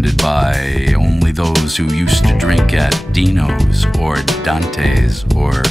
frequented by only those who used to drink at Dino's or Dante's or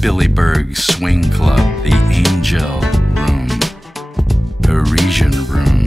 Billy Berg's Swing Club, the Angel Room, Parisian Room,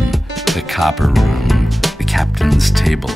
the Copper Room, the Captain's Table,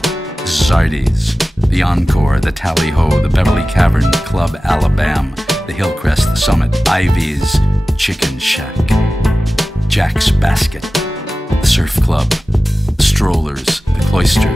Zardi's, the Encore, the Tally Ho, the Beverly Cavern, Club Alabama, the Hillcrest, the Summit, Ivy's, Chicken Shack, Jack's Basket, Surf Club, the Strollers, the Cloister,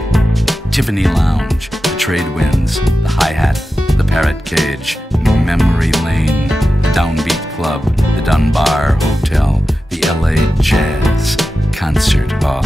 Tiffany Lounge, the Trade Winds, the Hi Hat, the Parrot Cage, Memory Lane, the Downbeat Club, the Dunbar Hotel, the LA Jazz, Concert Hall,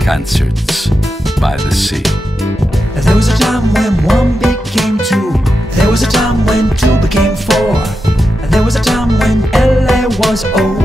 Concerts by the Sea. There was a time when one became two. There was a time when two became four. There was a time when LA was opening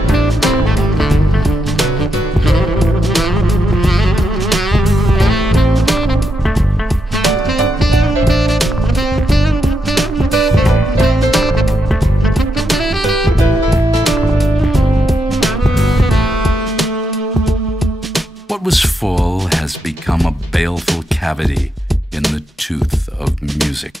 What was full has become a baleful cavity in the tooth of music.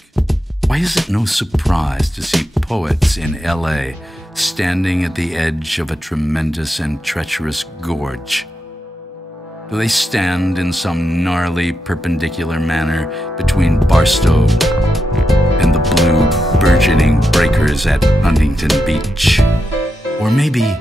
Why is it no surprise to see poets in LA standing at the edge of a tremendous and treacherous gorge? Do they stand in some gnarly perpendicular manner between Barstow and the blue burgeoning breakers at Huntington Beach? Or maybe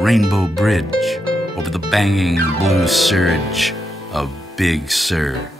Rainbow Bridge over the banging blue surge of Big Sur.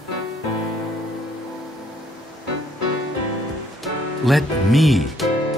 Let me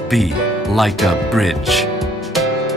be like a bridge.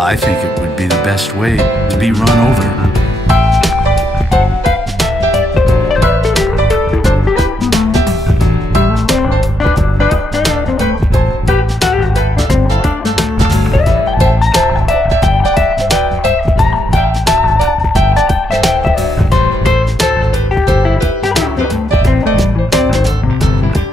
I think it would be the best way to be run over.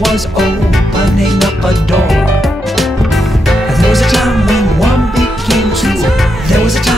Was opening up a door. There was a time when one became two. There was a time